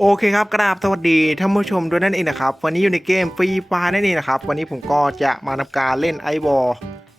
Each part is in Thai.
โอเคครับกราบสวัสดีท่านผู้ชมด้วยนั่นเองนะครับ วันนี้อยู่ในเกมฟรีไฟนั่นเองนะครับ วันนี้ผมก็จะมาทำการเล่นไอบอล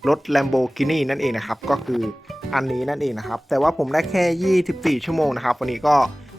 รถ Lamborghini นั่นเองนะครับ ก็คืออันนี้นั่นเองนะครับ แต่ว่าผมได้แค่ 24 ชั่วโมงนะครับ วันนี้ก็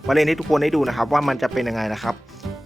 มาเล่นให้ทุกคนได้ดูนะครับ ว่ามันจะเป็นยังไงนะครับ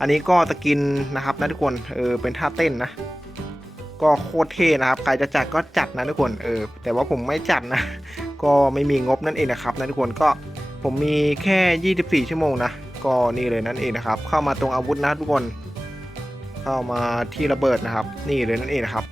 อันนี้ก็ตะกินนะครับนะทุกคนเออเป็นท่าเต้นนะ ก็โคตรเท่นะครับ ใครจะจัดก็จัดนะทุกคนเออแต่ว่าผมไม่จัดนะ ก็ไม่มีงบนั่นเองนะครับนะทุกคนก็ผมมีแค่ 24 ชั่วโมงนะ ก็นี่เลยนั่นเองนะครับ เข้ามาตรงอาวุธนะทุกคน เข้ามาที่ระเบิดนะครับ นี่เลยนั่นเองนะครับ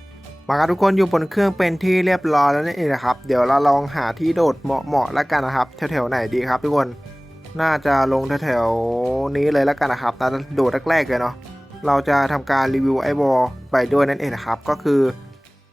มาครับทุกคนอยู่บนเครื่องเป็นที่เรียบร้อยแล้วนั่นเองนะครับ เดี๋ยวเราลองหาที่โดดเหมาะๆแล้วกันนะครับแถวๆไหนดีครับ ทุกคนน่าจะลงแถวๆนี้เลยแล้วกันนะครับตอนโดดแรกๆเลยเนาะเราจะทำการรีวิวไอวอลไปด้วยนั่นเองนะครับ ก็คือ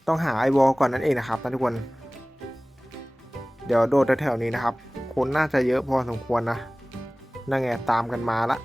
ต้องหาไอวอลก่อนนั่นเองนะครับทุกคน เดี๋ยวโดดแถวๆนี้นะครับ คนน่าจะเยอะพอสมควรนะ นั่นไงตามกันมาละ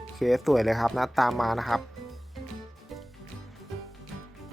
โอเคสวยเลยครับนะตามมานะครับ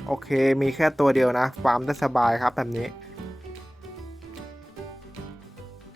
โอเคมีแค่ตัวเดียวนะฟาร์มได้สบายครับแบบนี้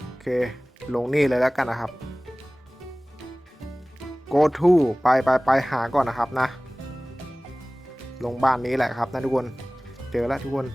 โอเค ลงนี่เลยแล้วกันนะครับ go to ไปไปไปหาก่อนนะครับนะ ลงบ้านนี้แหละครับนะทุกคน เจอแล้วทุกคน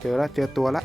เจอแล้วเจอตัวแล้ว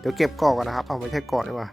เดี๋ยวเก็บก่อก่อนนะครับ เอาไม่ใช่ก่องดีกว่า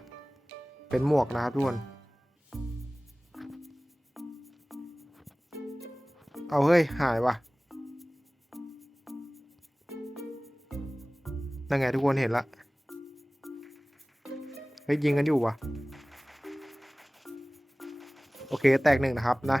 เป็นหมวกนะครับทุกคน เอาเฮ้ย หายว่ะนั่นไงทุกคนเห็นละ เฮ้ยยิงกันอยู่ว่ะโอเคแตกหนึ่งนะครับนะ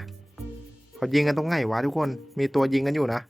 เขายิงกันตรงไหนวะทุกคน มีตัวยิงกันอยู่นะ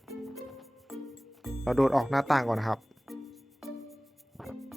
เราโดดออกหน้าต่างก่อนนะครับ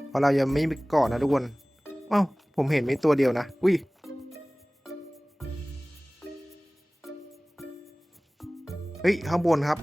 เพราะเรายังไม่มีเกาะนะทุกคน เอ้า ผมเห็นมีตัวเดียวนะ อุ้ย เฮ้ย ข้างบนครับ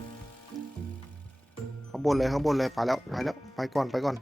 ข้างบนเลยข้างบนเลยไปแล้วไปแล้วไปก่อนไปก่อน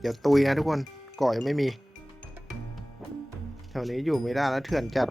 เดี๋ยวตุยนะทุกคนกาะยังไม่มี แถวนี้อยู่ไม่ได้แล้วเถื่อนจัด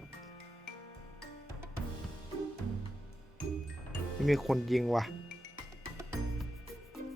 ไม่มีคนยิงว่ะ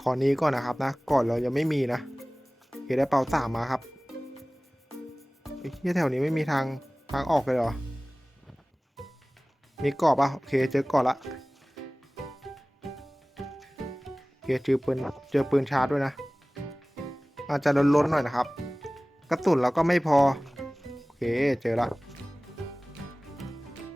ขอนี้ก่อนนะครับนะ ก่อนเรายังไม่มีนะ โอเคได้เป่าสามมาครับไอ้ที่แถวนี้ไม่มีทางทางออกเลยเหรอ มีกรอบอะโอเคเจอกรอบละโอเคเจอปืนเจอปืนชาร์จด้วยนะ อาจจะล้นๆหน่อยนะครับ กระสุนเราก็ไม่พอ โอเคเจอละ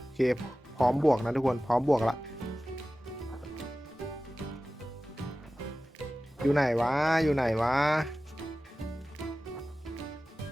โอเคพร้อมบวกนะทุกคนพร้อมบวกละอยู่ไหนวะ อยู่ไหนวะ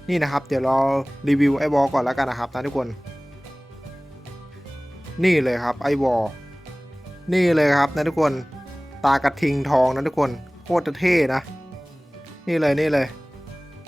นี่นะครับ เดี๋ยวเรารีวิวไอวอลก่อนแล้วกันนะครับนะทุกคน นี่เลยครับไอวอลนี่เลยครับนะทุกคน ตากระทิงทองนะทุกคนโคตรจะเท่นะ นี่เลยนี่เลย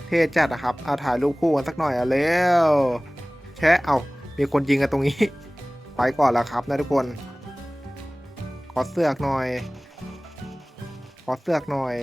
เท่จัดนะครับเอาถ่ายรูปคู่กันสักหน่อยอะเร็วแชะเอามีคนยิงกันตรงนี้ ไปก่อนแล้วครับนะทุกคน ขอเสือกหน่อย ขอเสือกหน่อย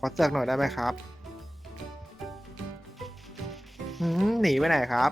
ขอเสือกหน่อยได้ไหมครับหืมหนีไปไหนครับ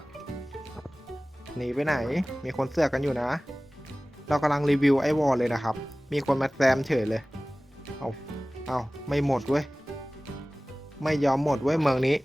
หนีไปไหน มีคนเสือกกันอยู่นะ เรากำลังรีวิวไอวอลเลยนะครับ มีคนมาแซมเฉยเลย เอาเอาไม่หมดเว้ย ไม่ยอมหมดเว้ยเมืองนี้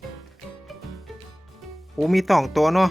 โอ้มีสองตัวเนาะ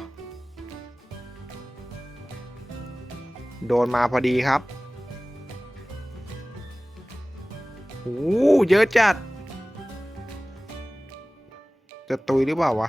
โดนมาพอดีครับโอ้เยอะจัด จะตุยหรือเปล่าวะ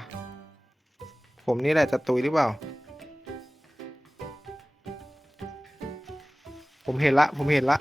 ผมนี่แหละจะตุยหรือเปล่า ผมเห็นละ ผมเห็นละ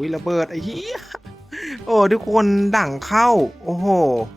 วิระเบิด ไอ้เหี้ย โอ้ ทุกคนดั่งเข้า โอ้โห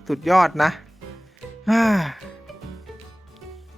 สุดยอดนะฮ่า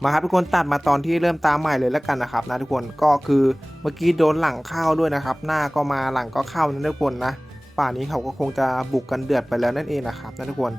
มาครับทุกคนตัดมาตอนที่เริ่มตามใหม่เลยแล้วกันนะครับนะทุกคนก็คือเมื่อกี้โดนหลังเข้าด้วยนะครับ หน้าก็มาหลังก็เข้านะทุกคนนะ ป่านนี้เขาก็คงจะบุกกันเดือดไปแล้วนั่นเองนะครับนะทุกคน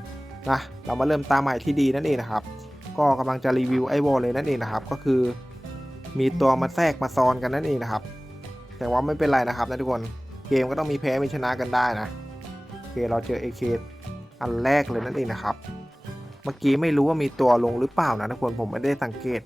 นะเรามาเริ่มตามใหม่ที่ดีนั่นเองนะครับ ก็กำลังจะรีวิวไอวอลเลยนั่นเองนะครับ ก็คือ มีตัวมาแทรกมาซ้อนกันนั่นเองนะครับ แต่ว่าไม่เป็นไรนะครับนะทุกคนเกมก็ต้องมีแพ้มีชนะกันได้นะโอเคเราเจอ AK อันแรกเลยนั่นเองนะครับ เมื่อกี้ไม่รู้ว่ามีตัวลงหรือเปล่านะทุกคนผมไม่ได้สังเกต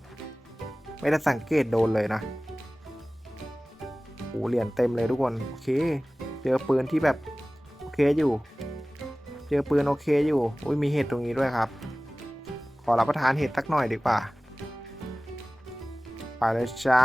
ไม่ได้สังเกตโดนเลยนะโอ้เหรียญเต็มเลยทุกคนโอเค เจอปืนที่แบบโอเคอยู่ เจอปืนโอเคอยู่อุ้ยมีเห็ดตรงนี้ด้วยครับ ขอรับประทานเห็ดสักหน่อยดีกว่าไปเลยจ้า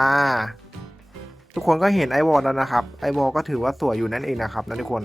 ทุกคนก็เห็นไอวอลแล้วนะครับไอวอลก็ถือว่าสวยอยู่นั่นเองนะครับนะทุกคน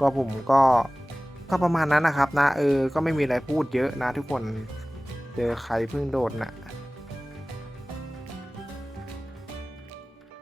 ก็ผมก็ ก็ประมาณนั้นนะครับนะเออ ก็ไม่มีอะไรพูดเยอะนะทุกคน เจอใครเพิ่งโดดน่ะ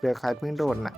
เจอใครเพิ่งโดดน่ะ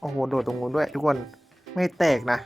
โอ้โห โดดตรงนู้นด้วย ทุกคน ไม่แตกนะ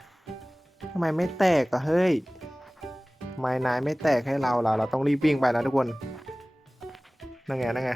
ทำไมไม่แตกอะเฮ้ยทำไมนายไม่แตกให้เราล่ะ เราต้องรีบวิ่งไปนะทุกคน นั่นไง นั่นไง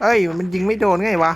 เอ้ย มันยิงไม่โดนไงวะ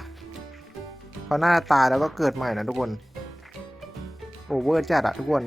พอหน้าตายแล้วก็เกิดใหม่นะทุกคน โอเวอร์จัดอะทุกคน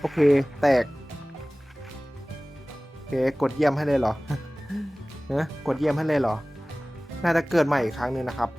โอเค แตก โอเค กดเยี่ยมให้เลยเหรอเนะกดเยี่ยมให้เลยเหรอ น่าจะเกิดใหม่อีกครั้งหนึ่งนะครับ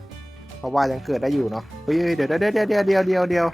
เพราะว่ายังเกิดได้อยู่เนาะ เฮ้ยเดี๋ยวเดี๋ยวเดี๋ยวเดี๋ยวเดี๋ยวเดี๋ยวเดี๋ยว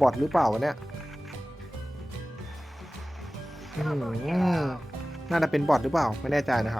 บอทหรือเปล่าเนี่ยน่าจะเป็นบอทหรือเปล่า ไม่แน่ใจนะครับ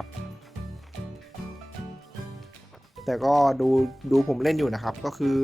แต่ก็ดูดูผมเล่นอยู่นะครับ ก็คือ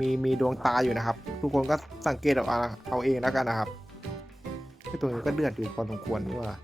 มีมีดวงตาอยู่นะครับ ทุกคนก็สังเกตเอาเอาเองแล้วกันนะครับตัวนี้ก็เดือดอยู่พอสมควรนี่ว่า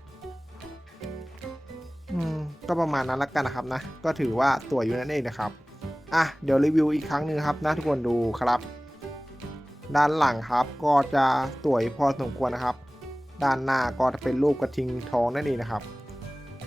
อืมก็ประมาณนั้นละกันนะครับนะ ก็ถือว่าสวยอยู่นั่นเองนะครับอะเดี๋ยวรีวิวอีกครั้งหนึ่งครับนะทุกคนดูครับ ด้านหลังครับก็จะสวยพอสมควรนะครับ ด้านหน้าก็จะเป็นรูปกระทิงทองนั่นเองนะครับ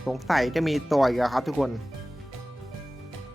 สงสัยจะมีตัวอีกครับทุกคน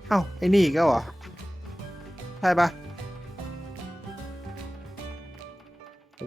เอ้าไอ้นี่อีก็เหรอ ใช่ปะ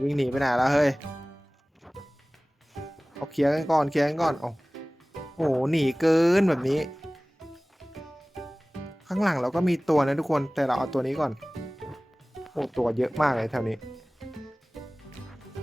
วิ่งหนีไปไหนแล้วเฮ้ย เอาเคลียร์กันก่อนเคลียร์กันก่อนเอาโอ้โหหนีเกินแบบนี้ ข้างหลังเราก็มีตัวนะทุกคนแต่เราเอาตัวนี้ก่อนโอ้ตัวเยอะมากเลยแถวนี้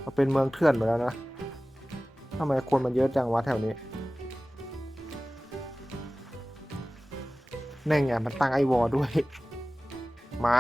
เราเป็นเมืองเถื่อนไปแล้วนะทำไมคนมันเยอะจังวะแถวนี้ นั่นไงมันตั้งไอวอลด้วย มา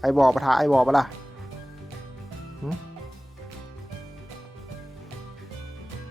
ไอวอลปะทะไอวอลปะล่ะ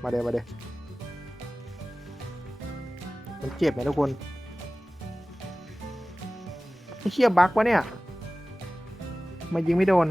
มาเดมาเดมันเจ็บไหมทุกคนไอเชี่ยบักวะเนี่ยมายิงไม่โดน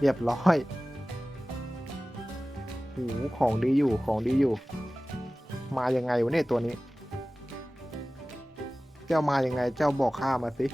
เรียบร้อยโอ้ของดีอยู่ของดีอยู่ มายังไงวะเนี่ยตัวนี้ เจ้ามายังไงเจ้าบอกข้ามาสิ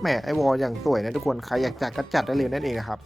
แหมไอวอลอย่างสวยนะทุกคนใครอยากจัดก็จัดได้เลยนั่นเองนะครับ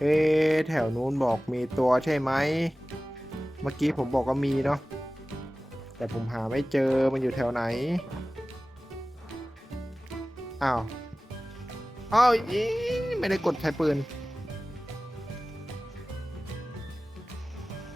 เอะแถวนู้นบอกมีตัวใช่ไหมเมื่อกี้ผมบอกว่ามีเนาะแต่ผมหาไม่เจอมันอยู่แถวไหนอ้าวอ้าวอีไม่ได้กดใช้ปืน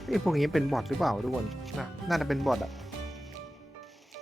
ไอ้พวกนี้เป็นบอทหรือเปล่าทุกคนน่ะน่าจะเป็นบอทอะ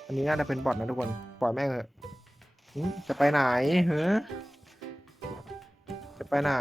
อันนี้น่าจะเป็นบอทนะทุกคน ปล่อยแม่งเถอะหึจะไปไหนเฮ้จะไปไหน